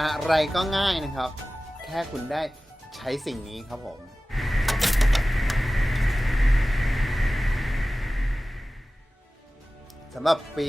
อะไรก็ง่ายนะครับ แค่คุณได้ใช้สิ่งนี้ครับผม สำหรับปี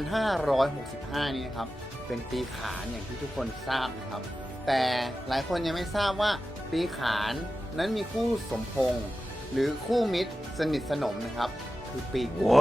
2565 นี้นะครับ เป็นปีขานอย่างที่ทุกคนทราบนะครับ แต่หลายคนยังไม่ทราบว่าปีขานนั้นมีคู่สมพงษ์หรือคู่มิตรสนิทสนมนะครับ คือปีกุล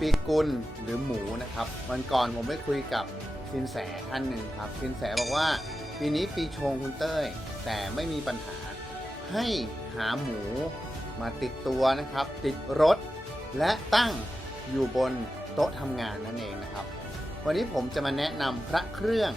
ปีกุลหรือหมูนะครับ วันก่อนผมไปคุยกับ สินแสท่านหนึ่งครับสินแสบอกว่าปีนี้ปีชงคุณเต้ย แต่ไม่มีปัญหาให้หาหมูมาติดตัวนะครับ ติดรถ และตั้งอยู่บนโต๊ะทำงานนั่นเองนะครับ วันนี้ผมจะมาแนะนำพระเครื่อง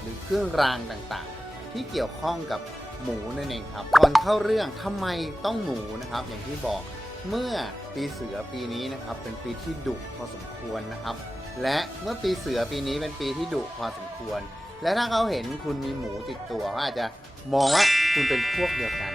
หรือเครื่องรางต่างๆ ที่เกี่ยวข้องกับหมูนั่นเองครับก่อนเข้าเรื่องทำไมต้องหมูนะครับ อย่างที่บอก เมื่อปีเสือปีนี้นะครับเป็นปีที่ดุพอสมควรนะครับ และเมื่อปีเสือปีนี้เป็นปีที่ดุพอสมควร และถ้าเขาเห็นคุณมีหมูติดตัวเขาอาจจะมองว่าคุณเป็นพวกเดียวกัน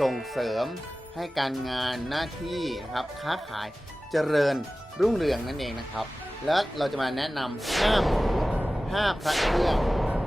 ส่งเสริมให้การงานหน้าที่นะครับค้าขายเจริญรุ่งเรืองนั่นเองนะครับ แล้วเราจะมาแนะนำห้าหมูห้าพระเครื่อง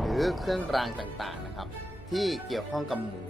หรือเครื่องรางต่างๆนะครับ ที่เกี่ยวข้องกับหมู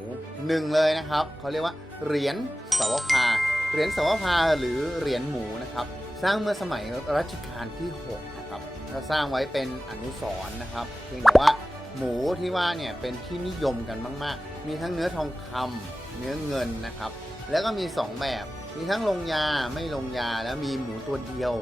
หนึ่งเลยนะครับเขาเรียกว่าเหรียญสวภา เหรียญสวภาหรือเหรียญหมูนะครับ สร้างเมื่อสมัยรัชกาลที่6นะครับก็สร้างไว้เป็นอนุสรณ์นะครับเพียงแต่ว่าหมูที่ว่าเนี่ยเป็นที่นิยมกันมาก ๆ มีทั้งเนื้อทองคำเนื้อเงินนะครับ แล้วก็มี 2 แบบ มีทั้งลงยาไม่ลงยาแล้วมีหมูตัวเดียว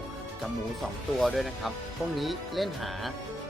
กับหมู 2 ตัวด้วยนะครับ พวกนี้เล่นหา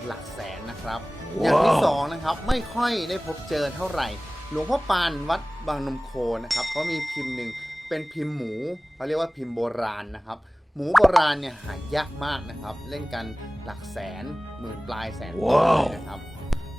หลักแสนนะครับอย่างที่สองนะครับไม่ค่อยได้พบเจอเท่าไหร่ หลวงพ่อปานวัดบางนมโคนะครับเขามีพิมพ์หนึ่ง เป็นพิมพ์หมูเขาเรียกว่าพิมพ์โบราณนะครับ หมูโบราณเนี่ยหายากมากนะครับ เล่นกันหลักแสนหมื่นปลายแสนต้นเลยนะครับ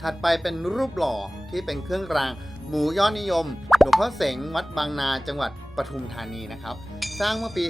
ถัดไปเป็นรูปหล่อที่เป็นเครื่องราง หมูยอดนิยมหลวงพ่อเสงวัดบางนาจังหวัดปทุมธานีนะครับ สร้างเมื่อปี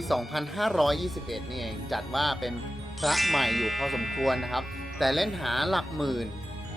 2521 นี่เองจัดว่าเป็นพระใหม่อยู่พอสมควรนะครับ แต่เล่นหาหลักหมื่น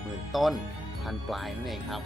หมื่นต้นพันปลายนั่นเองครับ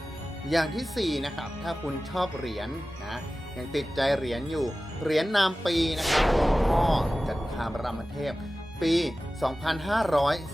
อย่างทีสี่ 4 นะครับ ถ้าคุณชอบเหรียญนะยังติดใจเหรียญอยู่ เหรียญนามปีนะครับหลวงพ่อจัดคามรามเทพ ปี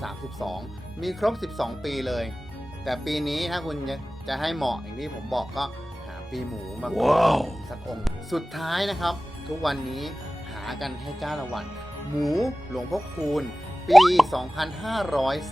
2532 มีครบ 12 ปีเลย แต่ปีนี้ถ้าคุณจะจะให้เหมาะอย่างที่ผมบอกก็หาปีหมูมาก่อนสักองค์สุดท้ายนะครับ ทุกวันนี้หากันให้จ้าละวัน หมูหลวงพ่อคูณ ปี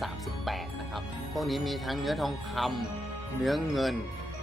2538 นะครับ พวกนี้มีทั้งเนื้อทองคำเนื้อเงิน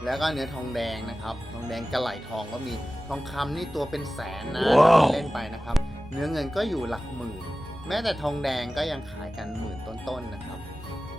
แล้วก็เนื้อทองแดงนะครับ ทองแดงกระไหลทองก็มีทองคำนี่ตัวเป็นแสนนะว้าวเล่นไปนะครับ เนื้อเงินก็อยู่หลักหมื่น แม้แต่ทองแดงก็ยังขายกันหมื่นต้นๆนะครับ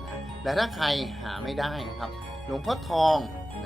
นะและถ้าใครหาไม่ได้นะครับ หลวงพ่อทอง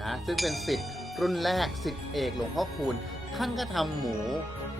นะซึ่งเป็นสิทธิ์รุ่นแรกสิทธิ์เอกหลวงพ่อคูณท่านก็ทำหมู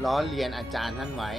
ล้อเลียนอาจารย์ท่านไว้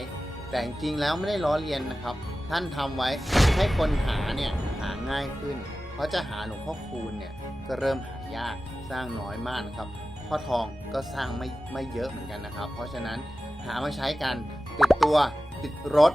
แต่จริงๆแล้วไม่ได้ล้อเลียนนะครับ ท่านทำไว้ให้คนหาเนี่ยหาง่ายขึ้น เพราะจะหาหลวงพ่อคูณเนี่ยก็เริ่มหายากสร้างน้อยมากนะครับพ่อทองก็สร้างไม่ไม่เยอะเหมือนกันนะครับ เพราะฉะนั้นหามาใช้กันติดตัวติดรถ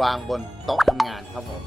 วางบนโต๊ะทำงานครับผม